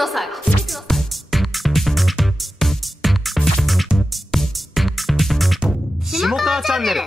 ださい開けてください。下川チャンネル。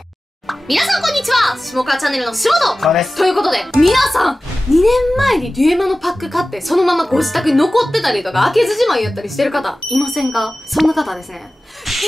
皆さんこんにちは。下川チャンネルの仕事川です。ということで、皆さん、2年前にデュエマのパック買って、そのままご自宅に残ってたりとか、開けずじまいやったりしてる方、いませんか？そんな方はですね、今す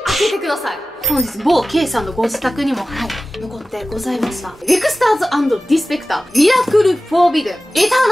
ぐ開けてください。本日、某 K さんのご自宅にも、はい、残ってございました。エクスターズディスペクター、ミラクルフォービドエタ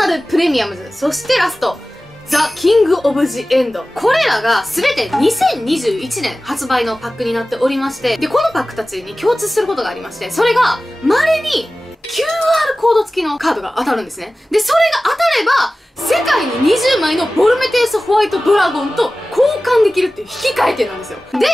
ーナルプレミアムズ、そしてラスト、ザ・キング・オブ・ジ・エンド。これらがすべて2021年発売のパックになっておりまして、で、このパックたちに共通することがありまして、それが、稀に QR コード付きのカードが当たるんですね。で、それが当たれば、世界に20枚のボルメテウス・ホワイト・ドラゴンと交換できるっていう引換券なんですよ。で、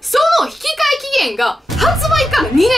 その引き換え期限が発売から2年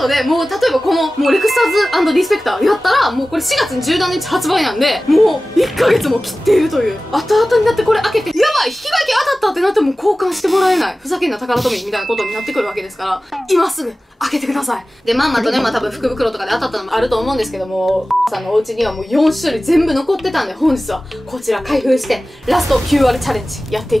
ことで、もう例えばこの、もうレクスターズディスペクターやったら、もうこれ4月17日発売なんで、もう1ヶ月も切っているという。後々になってこれ開けて、やばい引き換え券当たったってなっても交換してもらえない。ふざけんな宝富みたいなことになってくるわけですから、今すぐ開けてください。で、まんまとね、まあ多分福袋とかで当たったのもあると思うんですけども、さんのお家にはもう4種類全部残ってたんで、本日はこちら開封して、ラスト QR チャレンジやってい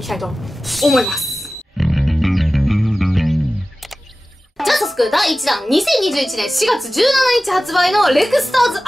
きたいと思います。第1弾2021年4月17日発売のレクスターズ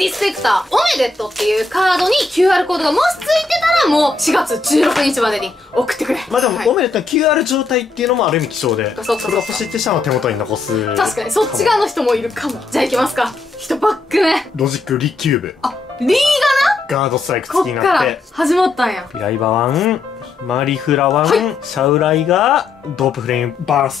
ディスペクターオメデットっていうカードに QR コードがもしついてたらもう4月16日までに送ってくれ。まあでも、はい。オメレットは QR 状態っていうのもある意味貴重でそれを欲しいって人は手元に残す。確かにそっち側の人もいるかも。じゃあいきますか。1パック目ロジックリキューブ。あリーガードストライク付きっからになって始まったんや。ピライバワンマリフラワン、はい。シャウライガードープフレームバーンス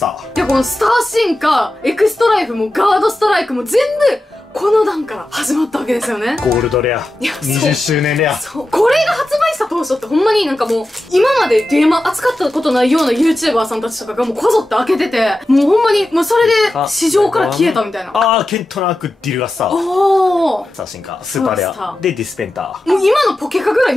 ター。でこのスター進化エクストライフもガードストライクも全部この段から始まったわけですよね。ゴールドレア。いやそう。20周年レア。これが発売した当初ってほんまになんかもう今までデーマ扱ったことないような YouTuber さんたちとかがもうこぞって開けててもうほんまにもうそれで市場から消えたみたいな。あーケントナークディルガスターおー。さあ進化。スーパーレア。でディスペンタもう今のポケカぐらい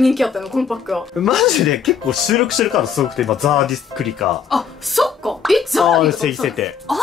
人気あったのこのパックは。ーマジで結構収録してるカードすごくて今ザーディスクリカあそっか。えザあーーリー。とか正義設定あ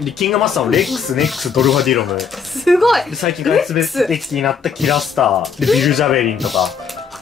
でキングマスターのレックスネックスドルファディロム。ーすごい。で最近開発できになったキラスター。でビルジャベリンとか。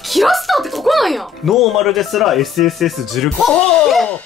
キラスターってなんや。ノーマルですら SSS ジュルコお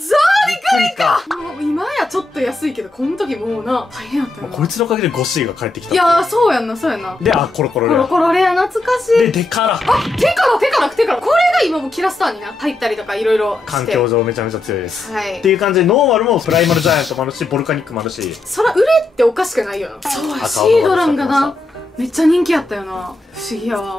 ザーリクリカもう今やちょっと安いけどこの時もうな大変やったよな。こいつのおかげで 5C が帰ってきた。いやーそうやんなそうやんな。であコロコロコレアロコロレア懐かしい。でデカラあ手から手から手から。これが今もキラスターにな入ったりとかいろいろ環境上めちゃめちゃ強いです。はい。っていう感じでノーマルもプライマルジャイアントもあるしボルカニックもあるし。そら売れっておかしくないよな。そうやシードランがまなめっちゃ人気やったよな。不思議やわ。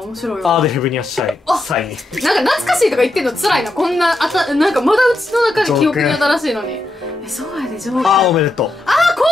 面白いわ。あーでヘブニアシャイ。あサイ。ンなんか懐かしいとか言ってんの辛いなこんなあたなんかまだうちの中で記憶に新しいのに。えそうやで上手あーおめでとう。あーこ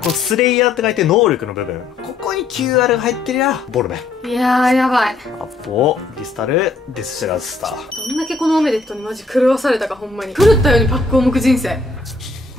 このスレイヤーって書いて能力の部分。ここに QR が入ってりゃボルメれいやーやばい。アッポーディスタルディスシェラスター。どんだけこのオメデットにマジ狂わされたかほんまに。狂ったようにパックを向く人生。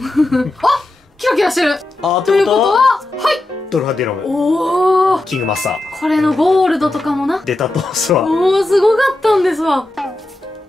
あキラキラしてる。あと？いうこととははい。ドルファディロム。おおキングマスター。これのゴールドとかもな。出た当初はおおすごかったんですわ。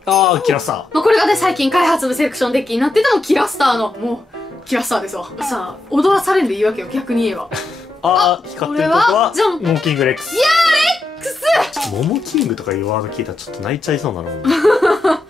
あーキラスター。まあ、これがね最近開発部セレクションデッキになってたのキラスターのもうキラスターですわ。さあ踊らされんでいいわけよ逆に言えば。ああー光ってるとこはこれはじゃんモモキングレックス。いやーレックス！モモキングとかいうワード聞いたらちょっと泣いちゃいそうなの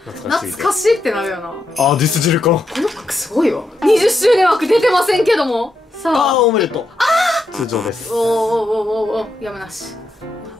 懐かしいってなるよな。あーディスジルコンこのパックすごいわ。20周年枠出てませんけども。さあ。ーあおめでとう。あー通常です。おーおーおーおーおー。やむなし。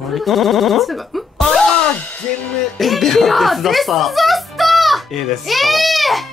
あれ？あゲーム。エンペラーデスダスター A です。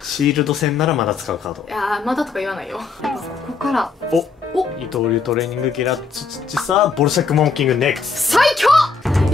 シールド戦ならまだ使うカード。いやーまだとか言わないよ。やっぱここから。お。お。二刀流トレーニングゲラッチチチサボルシャックモモキングネクス。最強！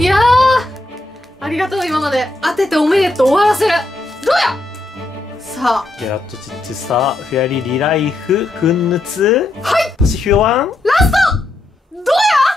いやーありがとう今まで。当てておめでとう終わらせる。どうや？さあ。ゲラッチチチサフェアリーリライフフンヌツはい。パシフィオワンどうや？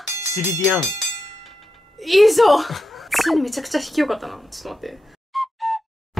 シリディアン。以上。普通にめちゃくちゃ引きよかったな。ちょっと待って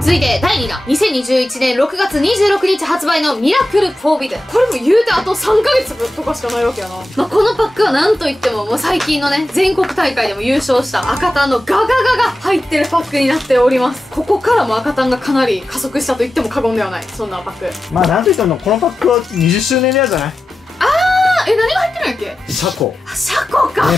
続いて第2弾。2021年6月26日発売のミラクルフォービドこれも言うてあと3ヶ月とかしかないわけやな、まあ、このパックは何といってももう最近のね全国大会でも優勝した赤単のガガガが入ってるパックになっております。ここからも赤単がかなり加速したと言っても過言ではない。そんなパック。まあなんといってもこのパックは20周年レアじゃない？あえ何が入ってるんやっけ？シャコ。あシャコか。ネ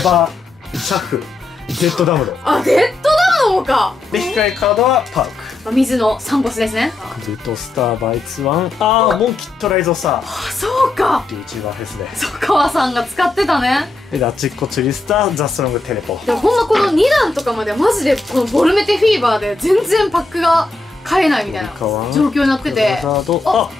バーシャフゼットダムドあデッドダウンそうか。で控えカードはパーク。まあ水の3ボスですね。ブートスターバイツワン。ああモンキットライゾスターあそうか。YouTuber フェスで。そう川さんが使ってたね。でラチッコチュリスターザストロングテレポ。でもほんまこの2段とかまではマジでこのボルメテフィーバーで全然パックが買えないみたいな状況になってて。あ。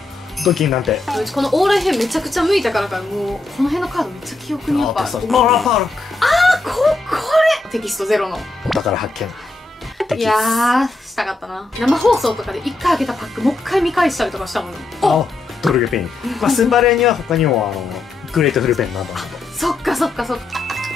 ドキンなんて。うちこのオーライ編めちゃくちゃ向いたからかもうこの辺のカードめっちゃ記憶にやっぱあーマラパーロック。あここれ。テキストゼロの。お宝発見。いやーしたかったな。生放送とかで1回開けたパックもう一回見返したりとかしたもんあドルゲペインまあスンバレーには他にもあのグレートフルペンなどなどそっかそっかそっか。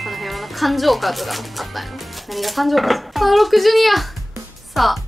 この辺はな感情カードがあったんやな。何が感情カード？パーロックジュニア。さあ。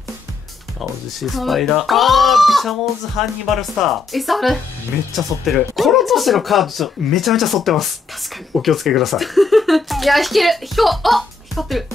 青獅子スパイダー。あー。ビシャモンズハンニバルスタ SR ーめっちゃ反ってる。この年のカードちょめちゃめちゃ反ってます。確かお気をつけください。に いや引ける。引こう。あ光ってる。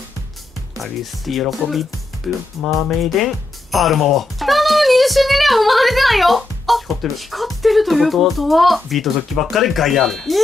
アリスティ喜びプマーメイデン。アールマモ20周年レアもまだ出てないよ。あ光ってる。光ってるということは。ビートドッキばっかでガイアール。イエ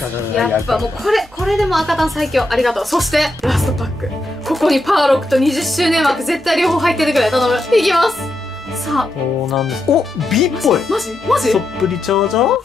ガガガスやっぱもうこれこれでも赤タン最強。ありがとう。そしてラストパック。ここにパーロックと20周年枠絶対両方入っててくれ。頼む。いきます。さそうなんです。お B っぽい。あマジ？マジ？そっぷりチャージャー？はい。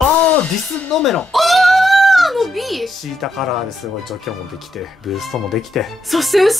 あーディスノメロン。あの B シータカラーですごい除去もできてブーストもできて。そして後ろ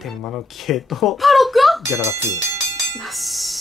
天魔の系とパーロックは？ギャラが2なし。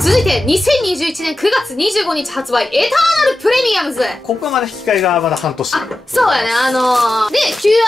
続いて2021年9月25日発売エターナルプレミアムズ。ここまで引き換えがまだ半年。あそうやね。あのー、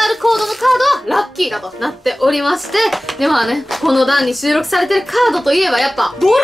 で QR コードのカードはラッキーだとなっておりましてでまあねこの段に収録されてるカードといえばやっぱボルバ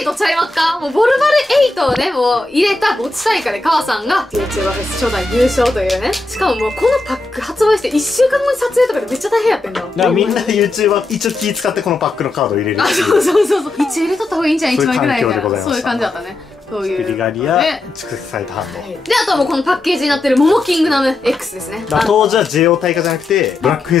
ル8ちゃいますかもうボルバル8をねもう入れた墓地大会で川さんが YouTuber フェス初代優勝というねしかももうこのパック発売して1週間後に撮影とかでめっちゃ大変やってんだだからみんな YouTuber 一応気使ってこのパックのカードを入れるあそうそうそうそう一応入れとった方がいいんじゃん一番いくないみたいそういう環境でございましたなそういう感じだったねそういう。フリガリやで蓄積されたハンド。であとはもうこのパッケージになってるモモキングダム X ですね。当時は JO 対価じゃなくてブラックフェ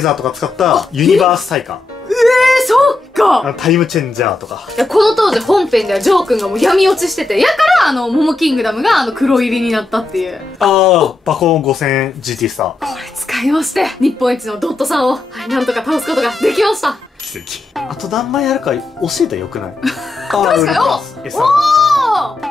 ザーとか使ったユニバース対価えー、そっか。タイムチェンジャーとか。いやこの当時本編ではジョー君がもう闇落ちしてて。やからあのモモキングダムがあの黒入りになったっていう。ああバコン 5000GT スター。これ使いまして。日本一のドットさんを、はい、なんとか倒すことができました。奇跡。あと何枚やるか教えたらよくない？ああ確かに。おおー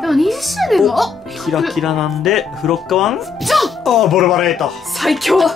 でも20周年も？あキラキラなんでフロッカワン？じゃん！ああボルバレート最強。頼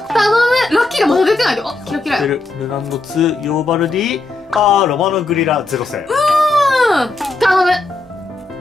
む。ラッキーがまだ出てないであキラキラ。やルルランド2ヨーバルディああロマノグリラゼロ戦。うん。頼む。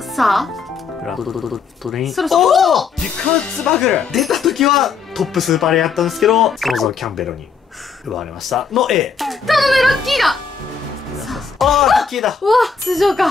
さあ？ラドドドドトレインそろそろおおデュカウツバグル出た時はトップスーパーレアやったんですけどそのぞキャンベロに奪われましたの A 頼むラッキーだああラッキーだうわ通常か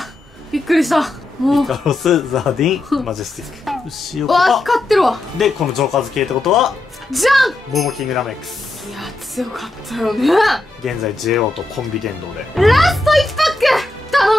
びっくりしたもうガロスザーディンマジェスティック。牛うわ岡光ってるわ。あでこのジョーカーズ系ってことはじゃん。モモキングダム X いや強かったよね。現在 JO とコンビ電動で。ラスト1パック。頼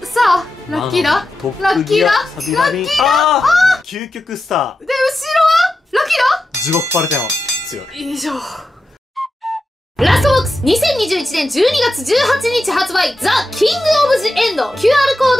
む。さあラッキーだ。ラッキーだ。ラビンああ究極スタで後ろは？ラッキーー地獄パルテノン。強い。だ以上。ラストボックス。2021年12月18日発売。ザ・キング・オブ・ジ・エンド。QR コード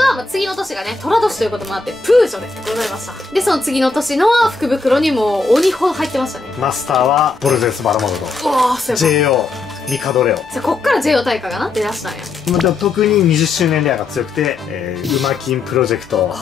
の年がね寅年ということもあってプージョでございました。でその次の年の福袋にも鬼ほど入ってましたね。マスターはボルゼス・バラモルドうわーすごい JO ミカドレオ。さあこっから JO 大会がな？出だしたんや。また特に20周年レアが強くて、えー、ウマキンプロジェクト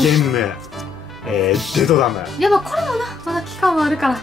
ゲンム、えー、デドダム。いやまあこれもなまだ期間はあるから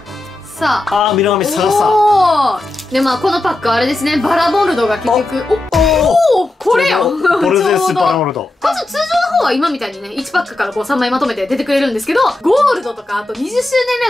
さあ。あーミノガミサラサ。でまあこのパックはあれですね。バラボルドが結局。おおこれよ。ボルゼス ちょうどバラモルド。こ通常の方は今みたいにね1パックからこう3枚まとめて出てくれるんですけどゴールドとかあと20周年レ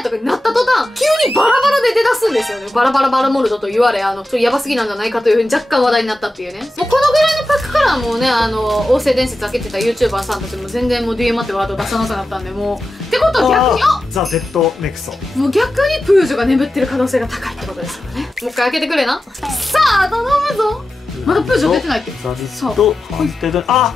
アとかになった途端急にバラバラで出だすんですよね。バラバラバラモルドと言われあのちょっとヤバすぎなんじゃないかというふうに若干話題になったっていうね。もうこのぐらいのパックからはもうねあの王政伝説開けてた YouTuber さんたちも全然もう DM ってワード出さなくなったんでもうってことは逆にあザ・デッド・ネクソもう逆にプージョが眠ってる可能性が高いってことですよね。もう一回開けてくれな。さあ頼むぞ。まだプージョ出てないってザ・デッド・ハンテド。あ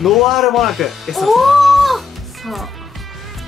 ノワール・モナク。おおさあ。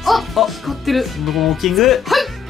ああ光ってる。モモキング。はい。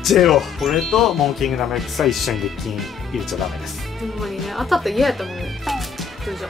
JO これとモモキングダム X は一緒にデッキに入れちゃダメです。ほんまにね。当たったら嫌やと思うよ。プージョ。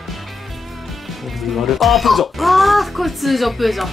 あープージョ。あーこれ通常プージョ。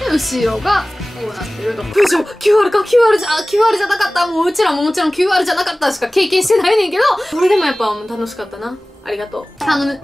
で後ろが、うなってるとプジョ QR か QR じゃあ QR じゃなかった。もううちらももちろん QR じゃなかったしか経験してないねんけどそれでもやっぱ楽しかったな。ありがとう。頼む。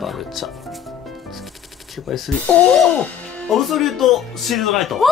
バルチャ9倍3おおアブソリュートシールドライト。おお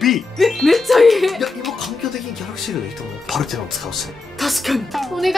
B えめっちゃいい。いや今環境的にギャラクシールドいいと思う。パルテノン使うしね確かに。お願い。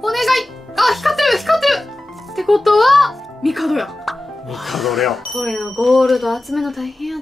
お願い。あ光ってる光ってる。ってことはミカドや。ミカドレオ。これのゴールド集めの大変や。っ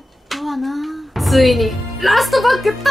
ついに。ラストバック頼む。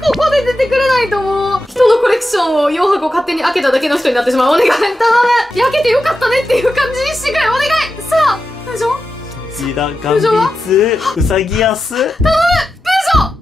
ここで出てくれないともう。人のコレクションを4箱勝手に開けただけの人になってしまう。お願い。頼む。焼けてよかったねっていう感じにしてくれお願い。さあプジョジダガンビーツウサギアス頼む。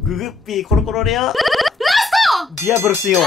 プジョググッピーコロコロレア。ラスト。ディアブロ仕様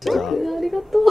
じゃあ。ありがとうというこ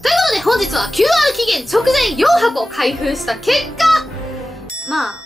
とで本日は QR 期限直前4箱開封した結果。まあ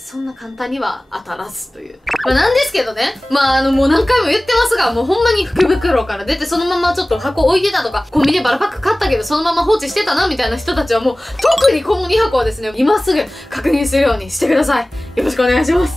そんな簡単には当たらずという。まあなんですけどね。まああのもう何回も言ってますが、もうほんまに福袋から出てそのままちょっと箱置いてたとか、コンビニでバラパック買ったけどそのまま放置してたなみたいな人たちはもう特にこの2箱はですね、今すぐ確認するようにしてください。よろしくお願いします。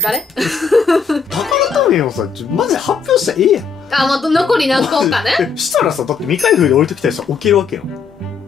誰？宝トミーをさマジで発表したらええやんあ、まあ、残り何個かね。えしたらさだって未開封で置いときたい人置けるわけよ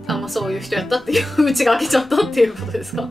あ、まあそういう人やったっていう、うちが開けちゃったっていうことですか？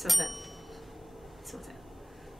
すいません。すいません。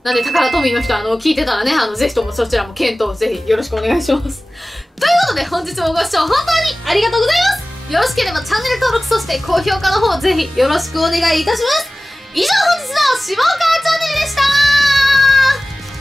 なんで、宝トミーの人、あの、聞いてたらね、あの、ぜひともそちらも検討ぜひよろしくお願いします。ということで、本日もご視聴本当にありがとうございますよろしければチャンネル登録、そして高評価の方、ぜひよろしくお願いいたします以上、本日の下川チャンネルでした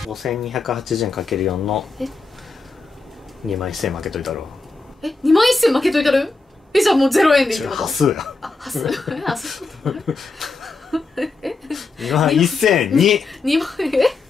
5280円かける4のえ？2枚1000円負けといたろえ、2万1000負けといたる？え、じゃあもう0円でいいってこと端数やあ、はす。え、あ、そう。2万1000円に2万、え？